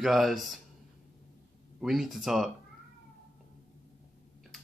guys, we need to talk.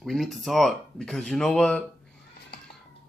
We need to talk because you know what?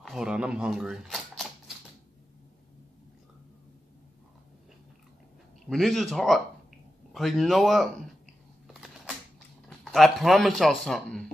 Hold on, I'm hungry. We need to talk. Cause you know what? I promise y'all something.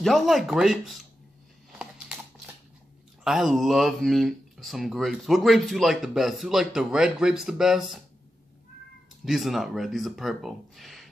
Y'all like grapes? I love me some grapes. What grapes do you like the best? Do You like the red grapes the best? These are not red, these are purple.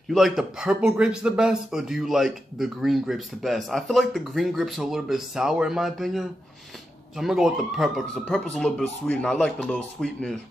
You like the purple grapes the best or do you like the green grapes the best? I feel like the green grapes are a little bit sour in my opinion. So I'm gonna go with the purple because the purple's a little bit sweet and I like the little sweetness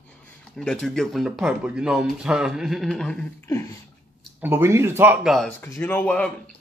that you get from the purple, you know what I'm saying? but we need to talk guys because you know what?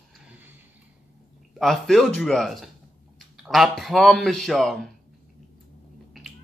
I failed you guys. I promise y'all.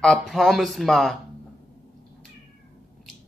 I promise my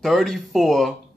34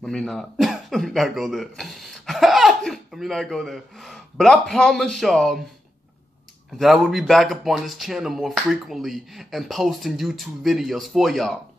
let me not. Let me not go there. Let me not go there. But I promise y'all that I will be back up on this channel more frequently and posting YouTube videos for y'all.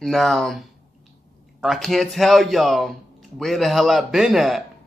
Now, I can't tell y'all where the hell I've been at.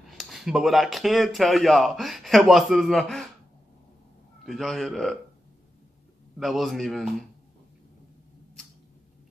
But what I can tell y'all, did y'all hear that? That wasn't even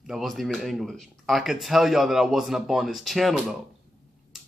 that wasn't even English. I could tell y'all that I wasn't up on this channel though.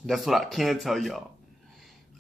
That's what I can tell y'all.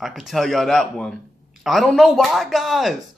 I could tell y'all that one. I don't know why, guys.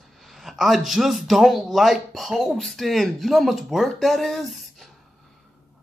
I just don't like posting. You know how much work that is?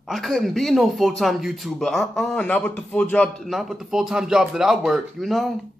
I couldn't be no full-time YouTuber. Uh-uh. Not with the full job, not with the full-time job that I work, you know?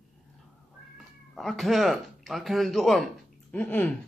I can't. I can't do it. Mm-mm.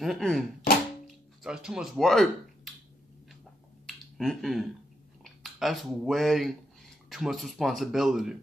Mm-mm. That's too much work. Mm-mm. That's way too much responsibility.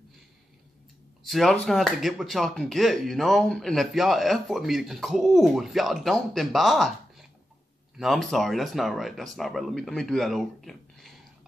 So y'all just gonna have to get what y'all can get, you know? And if y'all F with me, cool. If y'all don't, then bye. No, I'm sorry. That's not right. That's not right. Let me let me do that over again.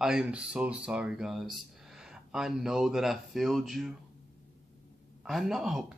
I am so sorry, guys. I know that I failed you. I know.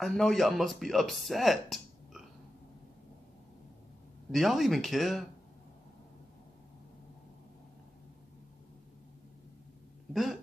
I know y'all must be upset. Do y'all even care? That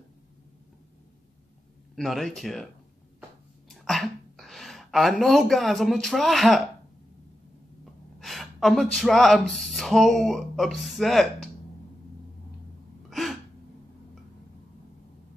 no, they care. I I know, guys. I'm gonna try. I'm gonna try. I'm so upset.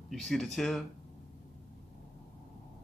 You see the tear?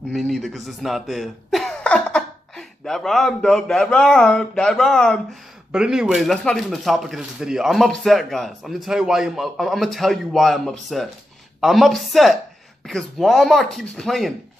Me neither, because it's not there. that rhymed, though. That rhymed. That rhymed. But anyways, that's not even the topic of this video. I'm upset, guys. I'm gonna tell you why I'm. I'm gonna tell you why I'm upset. I'm upset because Walmart keeps playing.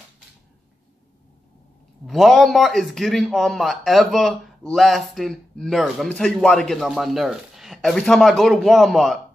Walmart is getting on my everlasting nerve. Let me tell you why they're getting on my nerve. Every time I go to Walmart,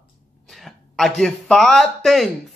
I get five things,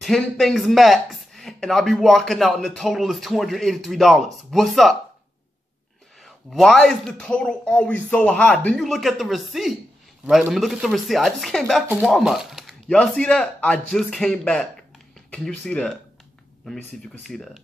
10 things max, and I'll be walking out and the total is $283. What's up? Why is the total always so high? Then you look at the receipt, right? Let me look at the receipt. I just came back from Walmart. Y'all see that? I just came back. Can you see that? Let me see if you can see that.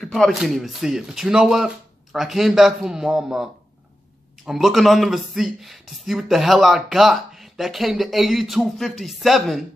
You probably can't even see it. But you know what? I came back from Walmart. I'm looking on the receipt to see what the hell I got. That came to 82.57.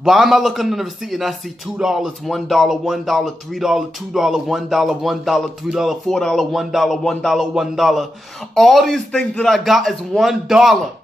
Why am I looking on the receipt and I see $2, $1, $1, $3, $2, $1, $1, $1, $3, $4, $1, $1, $1. All these things that I got is $1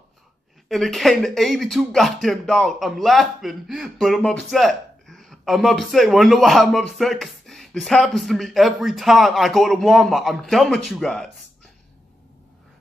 and it came to 82 goddamn dollars. I'm laughing, but I'm upset. I'm upset. Wanna know why I'm upset? Cause this happens to me every time I go to Walmart. I'm done with you guys.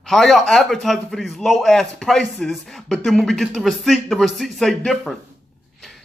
How y'all advertising for these low ass prices, but then when we get the receipt, the receipt say different.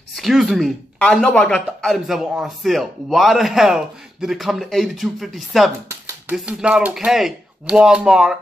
Excuse me. I know I got the items that were on sale. Why the hell did it come to 82.57? This is not okay, Walmart.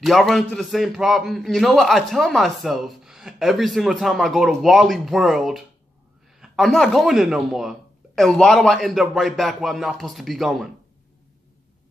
Do y'all run into the same problem? You know what? I tell myself every single time I go to Wally World, I'm not going there no more. And why do I end up right back where I'm not supposed to be going?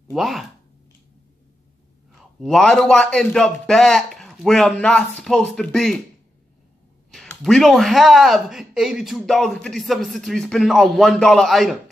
Why? Why do I end up back where I'm not supposed to be? We don't have $82.57 to be spending on $1 items.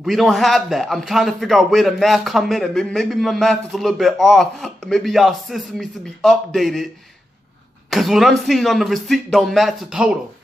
We don't have that. I'm trying to figure out where the math come in. And maybe my math is a little bit off. Maybe y'all system needs to be updated. Because what I'm seeing on the receipt don't match the total.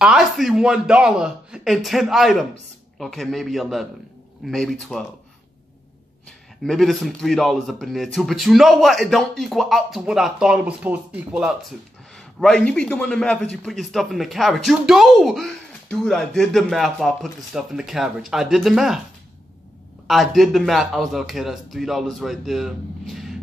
I see $1 and 10 items. Okay, maybe 11. Maybe 12. Maybe there's some $3 up in there too. But you know what? It don't equal out to what I thought it was supposed to equal out to. Right? And you be doing the math as you put your stuff in the carriage. You do! Dude, I did the math I put the stuff in the cabbage. I did the math. I did the math. I was like, okay, that's $3 right there.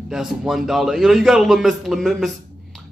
That's $1. You know, you got a little miss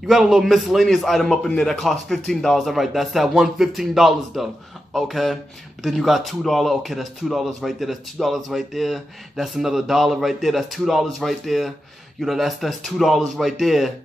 you got a little miscellaneous item up in there that costs $15. All right, that's that one $15 though. Okay. But then you got $2. Okay, that's $2 right there. That's $2 right there. That's another dollar right there. That's $2 right there. You know, that's that's $2 right there.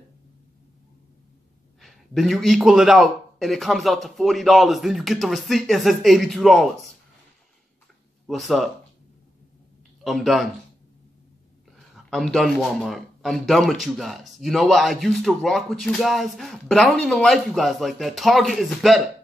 Then you equal it out and it comes out to $40. Then you get the receipt. It says $82. What's up? I'm done. I'm done, Walmart. I'm done with you guys. You know what? I used to rock with you guys, but I don't even like you guys like that. Target is better.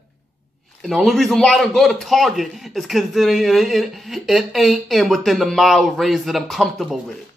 And the only reason why I don't go to Target is because it ain't, it, it ain't in within the mile range that I'm comfortable with.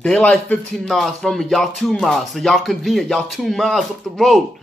They like 15 miles from me. Y'all two miles. So y'all convenient. Y'all two miles up the road.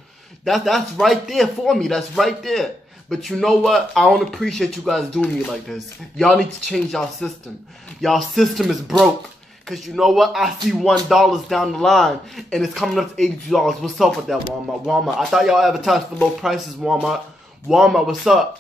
That's, that's right there for me. That's right there. But you know what? I don't appreciate you guys doing me like this. Y'all need to change y'all system. Y'all system is broke. Cause you know what? I see one dollars down the line, and it's coming up to eighty-two dollars. What's up with that, Walmart? Walmart. I thought y'all advertised for low prices, Walmart. Walmart, what's up?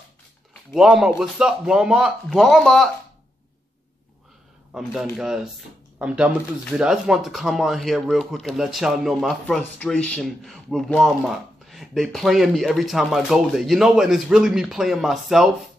Walmart, what's up, Walmart? Walmart. I'm done, guys. I'm done with this video. I just want to come on here real quick and let y'all know my frustration with Walmart. They playing me every time I go there. You know what? And it's really me playing myself.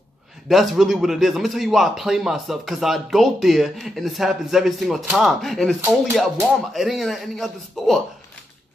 That's really what it is. Let me tell you why I play myself. Because I go there and this happens every single time. And it's only at Walmart. It ain't at any other store.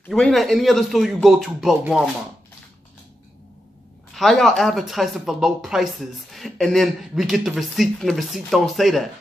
You ain't at any other store you go to but Walmart. How y'all advertising for low prices and then we get the receipt and the receipt don't say that?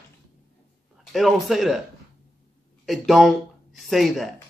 It don't say that. It don't say that.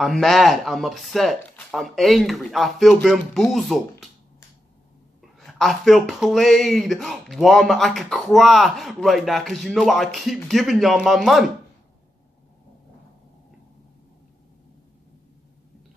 I'm mad. I'm upset. I'm angry. I feel bamboozled. I feel played. Walmart, I could cry right now because you know I keep giving y'all my money.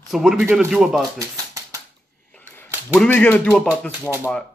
So what are we going to do about this? What are we going to do about this, Walmart?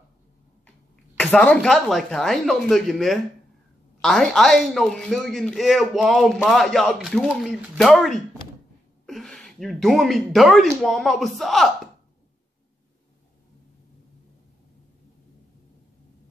Because I don't got like that. I ain't no millionaire. I, I ain't no millionaire, Walmart. Y'all doing me dirty. You doing me dirty, Walmart. What's up?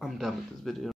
I'm done with this video.